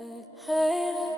Hey, hey.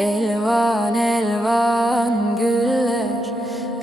Elvan elvan güller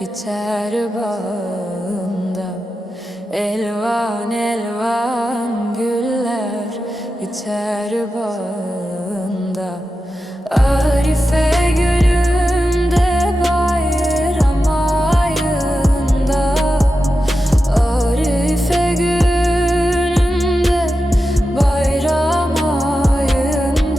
biter bağında. Elvan elvan güller biter bağında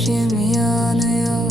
Gözlerim yanıyor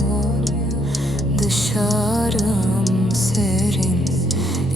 Dışarım serin.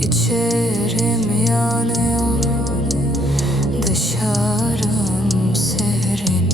İçerim yanıyor Dışarım serin.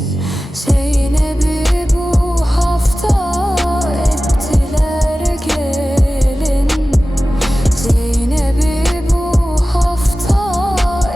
Zeynep'i bu hafta ettiler gelin. Zeynep'i bu hafta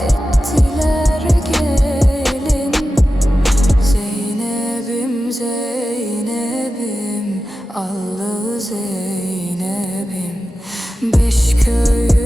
ettiler gelin. Zeynep'im Zeynep Zeynep'im Allı Zeynep'im. Beş köy